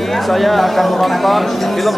ini saya akan menonton film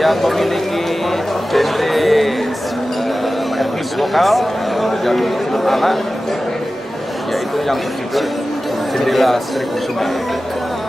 yang memiliki genre etnis lokal dan film anak yaitu yang berjudul Jendela Seribu Sumber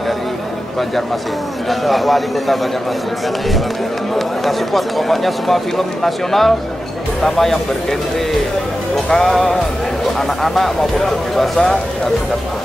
dari Banjarmasin. Pak Wali Kota Banjarmasin. Kita support pokoknya semua film nasional terutama yang bergenre lokal untuk anak-anak maupun dewasa harus kita support.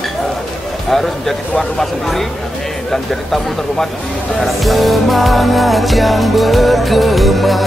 Harus menjadi tuan rumah sendiri dan jadi tamu terhormat di negara kita. Semangat yang bergema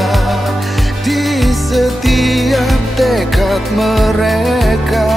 di setiap tekad mereka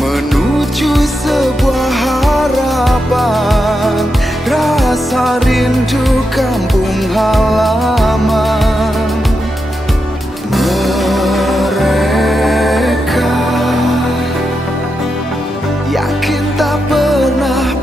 menuju sebuah harapan rasa rindu kampung halaman.